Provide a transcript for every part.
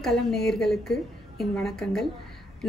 செந்தமிழ் களம் நேயர்களுக்கு என் வணக்கங்கள்.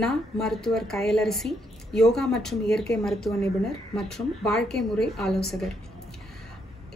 நான் மருத்துவர் கயலரசி யோகா மற்றும் இயற்கை மருத்துவ நிபுணர் மற்றும் வாழ்க்கை முறை ஆலோசகர்.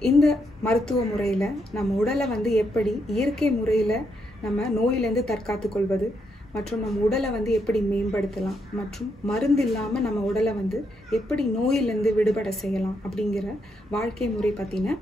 இந்த மருத்துவ முறையில் நம்ம உடலை வந்து எப்படி இயற்கை முறையில் நம்ம நோயிலேருந்து தற்காத்து கொள்வது மற்றும் நம்ம உடலை வந்து எப்படி மேம்படுத்தலாம் மற்றும் மருந்து இல்லாமல் நம்ம உடலை வந்து எப்படி நோயிலேருந்து விடுபட செய்யலாம் அப்படிங்கிற வாழ்க்கை முறை பற்றின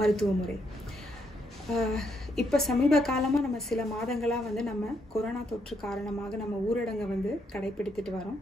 மருத்துவ முறை. இப்போ சமீப காலமாக நம்ம சில மாதங்களாக வந்து நம்ம கொரோனா தொற்று காரணமாக நம்ம ஊரடங்கை வந்து கடைப்பிடித்துட்டு வரோம்.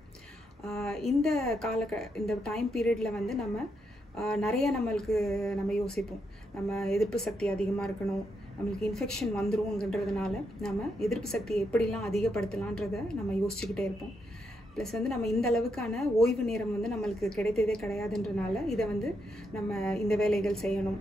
இந்த கால இந்த டைம் பீரியடில் வந்து நம்ம நிறைய நம்மளுக்கு நம்ம யோசிப்போம். நம்ம எதிர்ப்பு சக்தி அதிகமாக இருக்கணும். நம்மளுக்கு இன்ஃபெக்ஷன் வந்துருங்கன்றதுனால நம்ம எதிர்ப்பு சக்தியை எப்படிலாம் அதிகப்படுத்தலான்றதை நம்ம யோசிச்சுக்கிட்டே இருப்போம். ப்ளஸ் வந்து நம்ம இந்த அளவுக்கான ஓய்வு நேரம் வந்து நம்மளுக்கு கிடைத்ததே கிடையாதுன்றனால இதை வந்து நம்ம இந்த வேலைகள் செய்யணும்.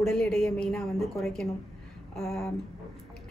உடல் எடையை மெயினாக வந்து குறைக்கணும்.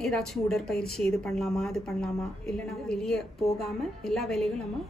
ஏதாச்சும் உடற்பயிற்சி இது பண்ணலாமா அது பண்ணலாமா? இல்லைனா வெளியே போகாமல் எல்லா வேலைகளும் நம்ம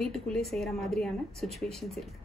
வீட்டுக்குள்ளேயே செய்கிற மாதிரியான சுச்சுவேஷன்ஸ் இருக்குது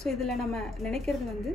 ஸோ இதில் நம்ம நினைக்கிறது வந்து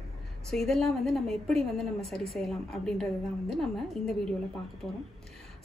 ஸோ இதெல்லாம் வந்து நம்ம எப்படி வந்து நம்ம சரி செய்யலாம் அப்படின்றது தான் வந்து நம்ம இந்த வீடியோவில் பார்க்க போகிறோம்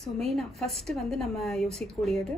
ஸோ மெயினாக ஃபஸ்ட்டு வந்து நம்ம யோசிக்கக்கூடியது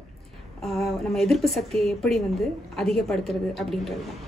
நம்ம எதிர்ப்பு சக்தியை எப்படி வந்து அதிகப்படுத்துறது அப்படின்றது தான்.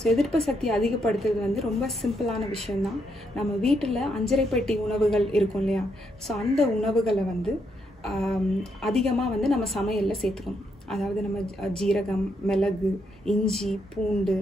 ஸோ எதிர்ப்பு சக்தியை அதிகப்படுத்துறது வந்து ரொம்ப சிம்பிளான விஷயந்தான் நம்ம வீட்டில் அஞ்சரை பெட்டி உணவுகள் இருக்கும் இல்லையா? ஸோ அந்த உணவுகளை வந்து அதிகமாக வந்து நம்ம சமையலில் சேர்த்துக்கணும். அதாவது நம்ம ஜீரகம் மிளகு இஞ்சி பூண்டு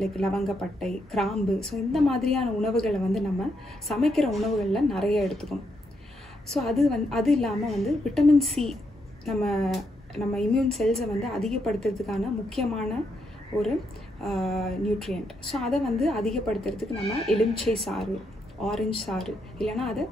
லைக் லவங்கப்பட்டை கிராம்பு. ஸோ இந்த மாதிரியான உணவுகளை வந்து நம்ம சமைக்கிற உணவுகளில் நிறைய எடுத்துக்கணும். ஸோ அது வந்து அது இல்லாமல் வந்து விட்டமின் சி நம்ம நம்ம இம்யூன் செல்ஸை வந்து அதிகப்படுத்துறதுக்கான முக்கியமான ஒரு நியூட்ரியண்ட் ஸோ அதை வந்து அதிகப்படுத்துறதுக்கு நம்ம எலுமிச்சை சாறு ஆரஞ்சு சாறு இல்லைன்னா அதை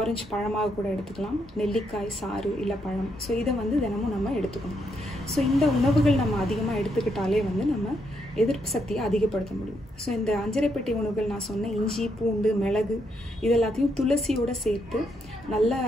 ஆரஞ்சு பழமாக கூட எடுத்துக்கலாம். நெல்லிக்காய் சாறு இல்லை பழம் ஸோ இதை வந்து தினமும் நம்ம எடுத்துக்கணும். ஸோ இந்த உணவுகள் நம்ம அதிகமாக எடுத்துக்கிட்டாலே வந்து நம்ம எதிர்ப்பு சக்தியை அதிகப்படுத்த முடியும். ஸோ இந்த அஞ்சரைப்பட்டி உணவுகள் நான் சொன்ன இஞ்சி பூண்டு மிளகு இது எல்லாத்தையும் துளசியோடு சேர்த்து நல்லா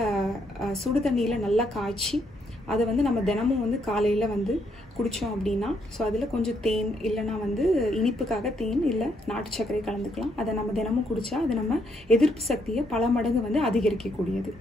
சுடு தண்ணியில் நல்லா காய்ச்சி அதை வந்து நம்ம தினமும் வந்து காலையில் வந்து குடித்தோம் அப்படின்னா ஸோ அதில் கொஞ்சம் தேன் இல்லைன்னா வந்து இனிப்புக்காக தேன் இல்லை நாட்டு சர்க்கரை கலந்துக்கலாம். அதை நம்ம தினமும் குடித்தா அது நம்ம எதிர்ப்பு சக்தியை பல மடங்கு வந்து அதிகரிக்கக்கூடியது.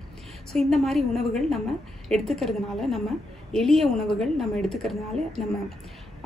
ஸோ இந்த மாதிரி உணவுகள் நம்ம எடுத்துக்கிறதுனால நம்ம எளிய உணவுகள் நம்ம எடுத்துக்கிறதுனால நம்ம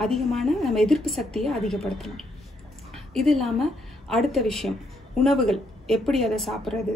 அதிகமான நம்ம எதிர்ப்பு சக்தியை அதிகப்படுத்தலாம். இது இல்லாமல் அடுத்த விஷயம் உணவுகள். எப்படி அதை சாப்பிட்றது?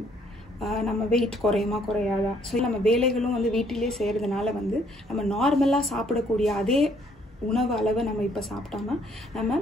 நம்ம வெயிட் குறையுமா குறையாதா? ஸோ நம்ம வேலைகளும் வந்து வீட்டிலே செய்கிறதுனால வந்து நம்ம நார்மலாக சாப்பிடக்கூடிய அதே உணவு அளவை நம்ம இப்போ சாப்பிட்டோம்னா நம்ம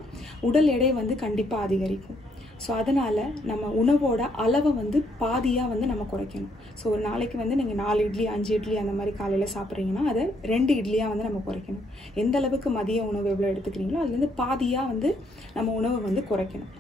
உடல் எடை வந்து கண்டிப்பாக அதிகரிக்கும். ஸோ அதனால் நம்ம உணவோட அளவை வந்து பாதியாக வந்து நம்ம குறைக்கணும். ஸோ ஒரு நாளைக்கு வந்து நீங்கள் நாலு இட்லி அஞ்சு இட்லி அந்த மாதிரி காலையில் சாப்பிட்றீங்கன்னா அதை ரெண்டு இட்லியாக வந்து நம்ம குறைக்கணும். எந்த அளவுக்கு மதிய உணவு எவ்வளோ எடுத்துக்கிறீங்களோ அதுலேருந்து பாதியாக வந்து நம்ம உணவை வந்து குறைக்கணும்.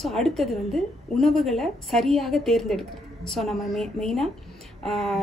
ஸோ அடுத்தது வந்து உணவுகளை சரியாக தேர்ந்தெடுக்கிறது. ஸோ நம்ம மெ மெயினாக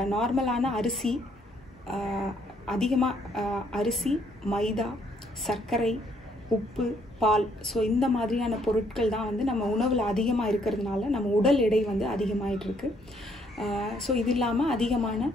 நார்மலான அரிசி அதிகமாக அரிசி மைதா சர்க்கரை உப்பு பால். ஸோ இந்த மாதிரியான பொருட்கள் தான் வந்து நம்ம உணவில் அதிகமாக இருக்கிறதுனால நம்ம உடல் எடை வந்து அதிகமாயிட்டு இருக்கு ஸோ இது இல்லாமல் அதிகமான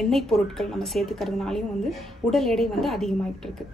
எண்ணெய் பொருட்கள் நம்ம சேர்த்துக்கிறதுனாலையும் வந்து உடல் எடை வந்து அதிகமாகிட்டு இருக்குது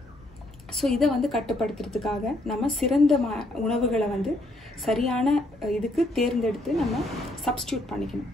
ஸோ இதை வந்து கட்டுப்படுத்துறதுக்காக நம்ம சிறந்த ம உணவுகளை வந்து சரியான இதுக்கு தேர்ந்தெடுத்து நம்ம சப்ஸ்டியூட் பண்ணிக்கணும்.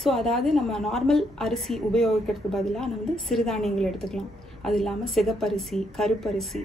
ஸோ அதாவது நம்ம நார்மல் அரிசி உபயோகிக்கிறதுக்கு பதிலாக நம்ம வந்து சிறுதானியங்கள் எடுத்துக்கலாம். அது இல்லாமல் சிகப்பரிசி கருப்பரிசி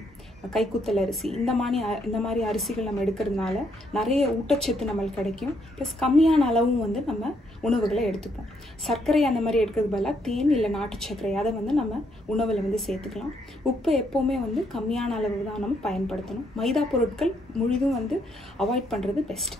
கைக்குத்தல் அரிசி. இந்த மாதிரி இந்த மாதிரி அரிசிகள் நம்ம எடுக்கிறதுனால நிறைய ஊட்டச்சத்து நம்மளுக்கு கிடைக்கும். ப்ளஸ் கம்மியான அளவும் வந்து நம்ம உணவுகளை எடுத்துப்போம். சர்க்கரை அந்த மாதிரி எடுக்கிறது பதிலாக தேன் இல்லை நாட்டு சர்க்கரை அதை வந்து நம்ம உணவில் வந்து சேர்த்துக்கலாம். உப்பு எப்போவுமே வந்து கம்மியான அளவு தான் நம்ம பயன்படுத்தணும். மைதா பொருட்கள் முழுதும் வந்து அவாய்ட் பண்ணுறது பெஸ்ட்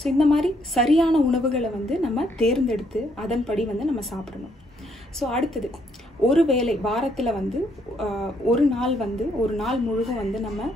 ஸோ இந்த மாதிரி சரியான உணவுகளை வந்து நம்ம தேர்ந்தெடுத்து அதன்படி வந்து நம்ம சாப்பிடணும். ஸோ அடுத்தது ஒரு வேளை வாரத்தில் வந்து ஒரு நாள் வந்து ஒரு நாள் முழுதும் வந்து நம்ம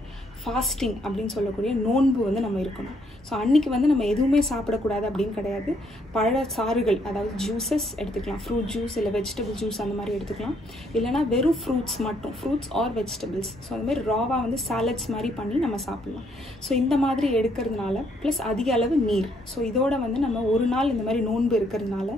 ஃபாஸ்டிங் அப்படின்னு சொல்லக்கூடிய நோன்பு வந்து நம்ம இருக்கணும். ஸோ அன்றைக்கி வந்து நம்ம எதுவுமே சாப்பிடக்கூடாது அப்படின்னு கிடையாது. பழ சாறுகள் அதாவது ஜூஸஸ் எடுத்துக்கலாம். ஃப்ரூட் ஜூஸ் இல்லை வெஜிடபிள் ஜூஸ் அந்த மாதிரி எடுத்துக்கலாம். இல்லைனா வெறும் ஃப்ரூட்ஸ் மட்டும். ஃப்ரூட்ஸ் ஆர் வெஜிடபிள்ஸ் ஸோ அந்த மாதிரி ராவாக வந்து சாலட்ஸ் மாதிரி பண்ணி நம்ம சாப்பிட்லாம். ஸோ இந்த மாதிரி எடுக்கிறதுனால ப்ளஸ் அதிக அளவு நீர். ஸோ இதோட வந்து நம்ம ஒரு நாள் இந்த மாதிரி நோன்பு இருக்கிறதுனால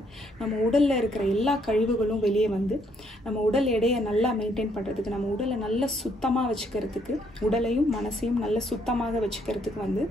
நம்ம உடலில் இருக்கிற எல்லா கழிவுகளும் வெளியே வந்து நம்ம உடல் எடையை நல்லா மெயின்டைன் பண்ணுறதுக்கு நம்ம உடலை நல்லா சுத்தமாக வச்சுக்கிறதுக்கு உடலையும் மன மனசையும் நல்ல சுத்தமாக வச்சுக்கிறதுக்கு வந்து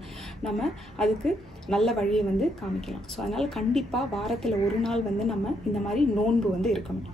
நம்ம அதுக்கு நல்ல வழியை வந்து காமிக்கலாம். ஸோ அதனால் கண்டிப்பாக வாரத்தில் ஒரு நாள் வந்து நம்ம இந்த மாதிரி நோன்பு வந்து இருக்கணும்.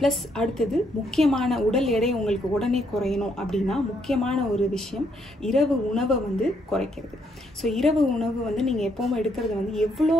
ப்ளஸ் அடுத்தது முக்கியமான உடல் எடை உங்களுக்கு உடனே குறையணும் அப்படின்னா முக்கியமான ஒரு விஷயம் இரவு உணவை வந்து குறைக்கிறது. ஸோ இரவு உணவு வந்து நீங்கள் எப்போவுமே எடுக்கிறது வந்து எவ்வளோ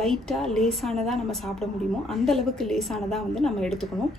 லைட்டாக லேசானதாக நம்ம சாப்பிட முடியுமோ அந்த அளவுக்கு லேசானதாக வந்து நம்ம எடுத்துக்கணும்.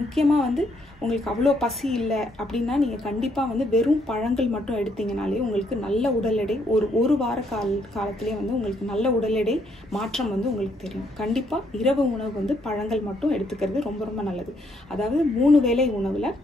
முக்கியமாக வந்து உங்களுக்கு அவ்வளோ பசி இல்லை அப்படின்னா நீங்கள் கண்டிப்பாக வந்து வெறும் பழங்கள் மட்டும் எடுத்தீங்கனாலே உங்களுக்கு நல்ல உடல் எடை ஒரு ஒரு வார கால் காலத்திலே வந்து உங்களுக்கு நல்ல உடல் எடை மாற்றம் வந்து உங்களுக்கு தெரியும். கண்டிப்பாக இரவு உணவு வந்து பழங்கள் மட்டும் எடுத்துக்கிறது ரொம்ப ரொம்ப நல்லது. அதாவது மூணு வேளை உணவில்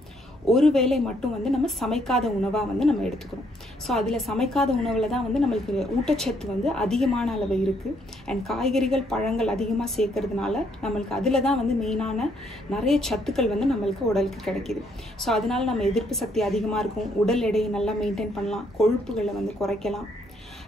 ஒரு வேளை மட்டும் வந்து நம்ம சமைக்காத உணவாக வந்து நம்ம எடுத்துக்கிறோம். ஸோ அதில் சமைக்காத உணவில் தான் வந்து நம்மளுக்கு ஊட்டச்சத்து வந்து அதிகமான அளவு இருக்குது அண்ட் காய்கறிகள் பழங்கள் அதிகமாக சேர்க்கறதுனால நம்மளுக்கு அதில் தான் வந்து மெயினான நிறைய சத்துக்கள் வந்து நம்மளுக்கு உடலுக்கு கிடைக்கிது. ஸோ அதனால நம்ம எதிர்ப்பு சக்தி அதிகமாக இருக்கும். உடல் எடையை நல்லா மெயின்டைன் பண்ணலாம். கொழுப்புகளை வந்து குறைக்கலாம்.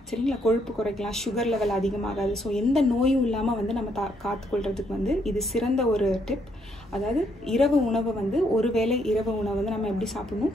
சரிங்களா? கொழுப்பு குறைக்கலாம் சுகர் லெவல் அதிகமாகாது. ஸோ எந்த நோயும் இல்லாமல் வந்து நம்ம தா காத்துக்கொள்றதுக்கு வந்து இது சிறந்த ஒரு டிப் அதாவது இரவு உணவு வந்து ஒரு வேளை இரவு உணவு வந்து நம்ம எப்படி சாப்பிடணும்?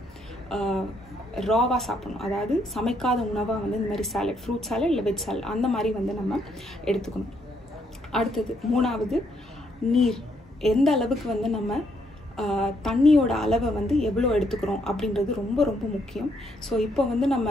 ராவாக சாப்பிடணும். அதாவது சமைக்காத உணவாக வந்து இந்த மாதிரி சாலட் ஃப்ரூட் சாலட் இல்லை வெஜ் சாலட் அந்த மாதிரி வந்து நம்ம எடுத்துக்கணும். அடுத்தது மூணாவது நீர். எந்த அளவுக்கு வந்து நம்ம தண்ணியோட அளவை வந்து எவ்வளோ எடுத்துக்கிறோம் அப்படின்றது ரொம்ப ரொம்ப முக்கியம். ஸோ இப்போ வந்து நம்ம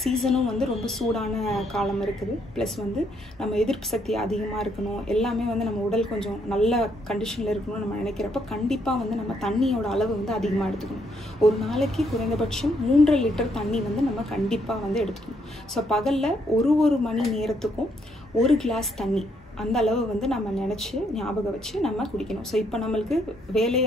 சீசனும் வந்து ரொம்ப சூடான காலம் இருக்குது. ப்ளஸ் வந்து நம்ம எதிர்ப்பு சக்தி அதிகமாக இருக்கணும். எல்லாமே வந்து நம்ம உடல் கொஞ்சம் நல்ல கண்டிஷனில் இருக்கணும்னு நம்ம நினைக்கிறப்ப கண்டிப்பாக வந்து நம்ம தண்ணியோட அளவு வந்து அதிகமாக எடுத்துக்கணும். ஒரு நாளைக்கு குறைந்தபட்சம் மூன்றரை லிட்டர் தண்ணி வந்து நம்ம கண்டிப்பாக வந்து எடுத்துக்கணும். ஸோ பகலில் ஒரு ஒரு மணி நேரத்துக்கும் ஒரு கிளாஸ் தண்ணி அந்த அளவு வந்து நம்ம நினச்சி ஞாபகம் வச்சு நம்ம குடிக்கணும். ஸோ இப்போ நம்மளுக்கு வேலை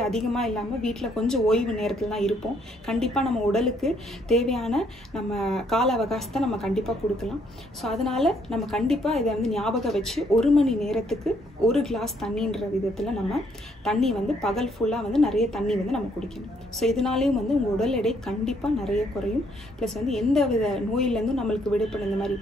அதிகமாக இல்லாமல் வீட்டில் கொஞ்சம் ஓய்வு நேரத்தில் தான் இருப்போம். கண்டிப்பாக நம்ம உடலுக்கு தேவையான நம்ம கால அவகாசத்தை நம்ம கண்டிப்பாக கொடுக்கலாம். ஸோ அதனால் நம்ம கண்டிப்பாக இதை வந்து ஞாபகம் வச்சு ஒரு மணி நேரத்துக்கு ஒரு கிளாஸ் தண்ணின்ற விதத்தில் நம்ம தண்ணி வந்து பகல் ஃபுல்லாக வந்து நிறைய தண்ணி வந்து நம்ம குடிக்கணும். ஸோ இதனாலேயும் வந்து உங்கள் உடல் எடை கண்டிப்பாக நிறைய குறையும். ப்ளஸ் வந்து எந்த வித நோயிலேருந்தும் நம்மளுக்கு விடுபடும் இந்த மாதிரி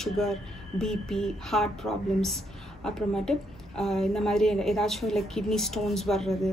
சுகர் பிபி ஹார்ட் ப்ராப்ளம்ஸ் அப்புறமேட்டு இந்த மாதிரி ஏதாச்சும் இல்லை கிட்னி ஸ்டோன்ஸ் வர்றது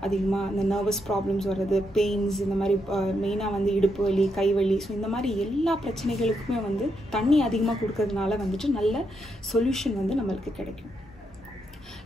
அதிகமாக இந்த நர்வஸ் ப்ராப்ளம்ஸ் வர்றது பெயின்ஸ் இந்த மாதிரி மெயினாக வந்து இடுப்பு வலி கை வலி ஸோ இந்த மாதிரி எல்லா பிரச்சனைகளுக்குமே வந்து தண்ணி அதிகமாக கொடுக்கறதுனால வந்துட்டு நல்ல சொல்யூஷன் வந்து நம்மளுக்கு கிடைக்கும்.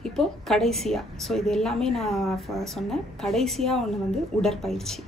இப்போது கடைசியாக ஸோ இது எல்லாமே நான் சொன்னேன் கடைசியாக ஒன்று வந்து உடற்பயிற்சி.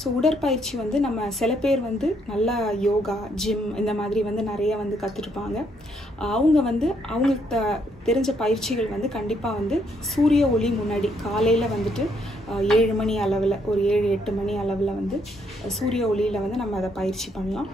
ஸோ உடற்பயிற்சி வந்து நம்ம சில பேர் வந்து நல்லா யோகா ஜிம் இந்த மாதிரி வந்து நிறைய வந்து கற்றுருப்பாங்க அவங்க வந்து அவங்களுக்கு த தெரிஞ்ச பயிற்சிகள் வந்து கண்டிப்பாக வந்து சூரிய ஒளி முன்னாடி காலையில் வந்துட்டு ஏழு மணி அளவில் ஒரு ஏழு எட்டு மணி அளவில் வந்து சூரிய ஒளியில் வந்து நம்ம அதை பயிற்சி பண்ணலாம்.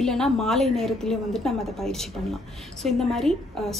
இல்லைனா மாலை நேரத்துலேயும் வந்துட்டு நம்ம அதை பயிற்சி பண்ணலாம். ஸோ இந்த மாதிரி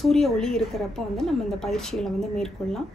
சூரிய ஒளி இருக்கிறப்போ வந்து நம்ம இந்த பயிற்சிகளை வந்து மேற்கொள்ளலாம்.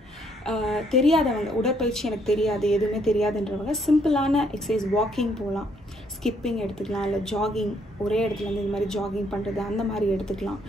தெரியாதவங்க உடற்பயிற்சி எனக்கு தெரியாது எதுவுமே தெரியாதுன்றவங்க சிம்பிளான எக்ஸசைஸ் வாக்கிங் போகலாம். ஸ்கிப்பிங் எடுத்துக்கலாம் இல்லை ஜாகிங் ஒரே இடத்துல வந்து இந்த மாதிரி ஜாகிங் பண்ணுறது அந்த மாதிரி எடுத்துக்கலாம்.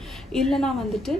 இல்லைனா வந்துட்டு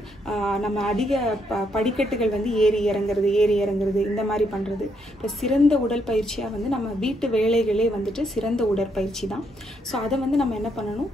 நம்ம அதிக ப படிக்கட்டுகள் வந்து ஏறி இறங்குறது ஏறி இறங்குறது இந்த மாதிரி பண்ணுறது இப்போ சிறந்த உடற்பயிற்சியாக வந்து நம்ம வீட்டு வேலைகளே வந்துட்டு சிறந்த உடற்பயிற்சி தான். ஸோ அதை வந்து நம்ம என்ன பண்ணணும்?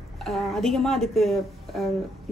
அதிகமாக அதுக்கு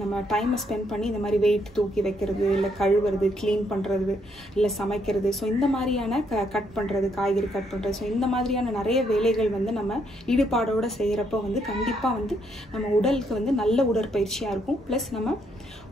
நம்ம டைமை ஸ்பெண்ட் பண்ணி இந்த மாதிரி வெயிட் தூக்கி வைக்கிறது இல்லை கழுவுறது க்ளீன் பண்ணுறது இல்லை சமைக்கிறது. ஸோ இந்த மாதிரியான க கட் பண்ணுறது காய்கறி கட் பண்ணுறது ஸோ இந்த மாதிரியான நிறைய வேலைகள் வந்து நம்ம ஈடுபாடோடு செய்கிறப்போ வந்து கண்டிப்பாக வந்து நம்ம உடலுக்கு வந்து நல்ல உடற்பயிற்சியாக இருக்கும். ப்ளஸ் நம்ம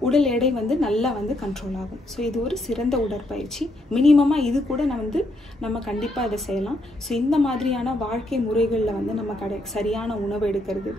உடல் எடை வந்து நல்லா வந்து கண்ட்ரோல் ஆகும். ஸோ இது ஒரு சிறந்த உடற்பயிற்சி. மினிமமாக இது கூட நான் வந்து நம்ம கண்டிப்பாக இதை செய்யலாம். ஸோ இந்த மாதிரியான வாழ்க்கை முறைகளில் வந்து நம்ம கடை சரியான உணவு எடுக்கிறது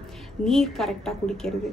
நீர் கரெக்டாக குடிக்கிறது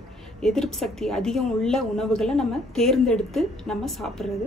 எதிர்ப்பு சக்தி அதிகம் உள்ள உணவுகளை நம்ம தேர்ந்தெடுத்து நம்ம சாப்பிட்றது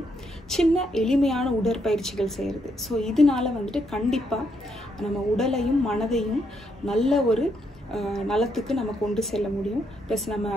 சின்ன எளிமையான உடற்பயிற்சிகள் செய்கிறது ஸோ இதனால வந்துட்டு கண்டிப்பாக நம்ம உடலையும் மனதையும் நல்ல ஒரு நலத்துக்கு நம்ம கொண்டு செல்ல முடியும். ப்ளஸ் நம்ம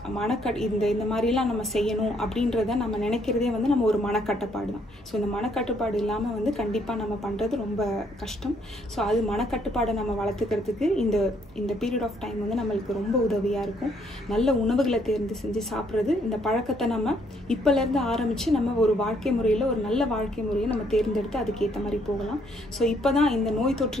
மனக்கட் இந்த இந்த மாதிரிலாம் நம்ம செய்யணும் அப்படின்றத நம்ம நினைக்கிறதே வந்து நம்ம ஒரு மனக்கட்டுப்பாடு தான். ஸோ இந்த மனக்கட்டுப்பாடு இல்லாமல் வந்து கண்டிப்பாக நம்ம பண்ணுறது ரொம்ப கஷ்டம். ஸோ அது மனக்கட்டுப்பாடை நம்ம வளர்த்துக்கிறதுக்கு இந்த இந்த பீரியட் ஆஃப் டைம் வந்து நம்மளுக்கு ரொம்ப உதவியாக இருக்கும். நல்ல உணவுகளை தேர்ந்து செஞ்சு சாப்பிட்றது இந்த பழக்கத்தை நம்ம இப்போலேருந்து ஆரம்பித்து நம்ம ஒரு வாழ்க்கை முறையில் ஒரு நல்ல வாழ்க்கை முறையை நம்ம தேர்ந்தெடுத்து அதுக்கேற்ற மாதிரி போகலாம். ஸோ இப்போ தான் இந்த நோய் தொற்று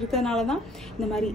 இருக்கிறதுனால தான் இந்த மாதிரி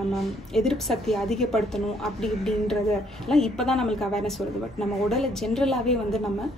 நம்ம எதிர்ப்பு சக்தியை அதிகப்படுத்தணும் அப்படி இப்படின்றதெல்லாம் இப்போ தான் நம்மளுக்கு அவேர்னஸ் வருது. பட் நம்ம உடலை ஜென்ரலாகவே வந்து நம்ம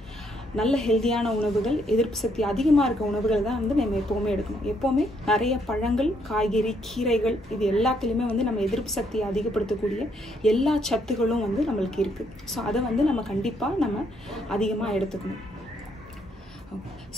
நல்ல ஹெல்த்தியான உணவுகள் எதிர்ப்பு சக்தி அதிகமாக இருக்க உணவுகள் தான் வந்து நம்ம எப்போவுமே எடுக்கணும். எப்போவுமே நிறைய பழங்கள் காய்கறி கீரைகள் இது எல்லாத்துலேயுமே வந்து நம்ம எதிர்ப்பு சக்தியை அதிகப்படுத்தக்கூடிய எல்லா சத்துகளும் வந்து நம்மளுக்கு இருக்குது ஸோ அதை வந்து நம்ம கண்டிப்பாக நம்ம அதிகமாக எடுத்துக்கணும்.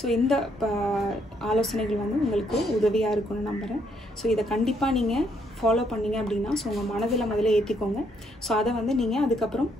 ஸோ இந்த ப- ஆலோசனைகள் வந்து உங்களுக்கு உதவியாக இருக்கும்னு நம்புகிறேன் ஸோ இதை கண்டிப்பாக நீங்கள் ஃபாலோ பண்ணீங்க அப்படின்னா ஸோ உங்கள் மனதில் முதல்ல ஏற்றிக்கோங்க ஸோ அதை வந்து நீங்கள் அதுக்கப்புறம்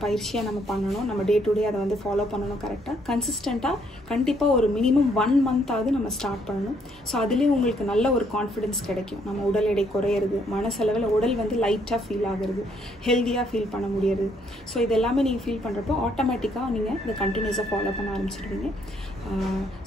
பயிற்சியாக நம்ம பண்ணணும். நம்ம டே டு டே அதை வந்து ஃபாலோ பண்ணணும் கரெக்டாக கன்சிஸ்டண்ட்டாக கண்டிப்பாக ஒரு மினிமம் ஒன் மந்தாவது நம்ம ஸ்டார்ட் பண்ணணும். ஸோ அதுலேயும் உங்களுக்கு நல்ல ஒரு கான்ஃபிடென்ஸ் கிடைக்கும். நம்ம உடல் எடை குறையிறது மனசளவில் உடல் வந்து லைட்டாக ஃபீல் ஆகுறது ஹெல்த்தியாக ஃபீல் பண்ண முடியாது ஸோ இது எல்லாமே நீங்கள் ஃபீல் பண்ணுறப்போ ஆட்டோமேட்டிக்காக நீங்கள் இதை கண்டினியூஸாக ஃபாலோ பண்ண ஆரம்பிச்சிடுவீங்க.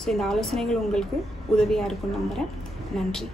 ஸோ இந்த ஆலோசனைகள் உங்களுக்கு உதவியாக இருக்கும்னு நம்புகிறேன் நன்றி.